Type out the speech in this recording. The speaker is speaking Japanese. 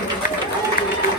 どうぞ。